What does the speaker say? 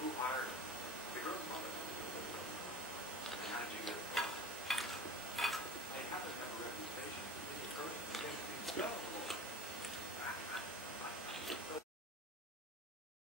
who hired the growth monitor?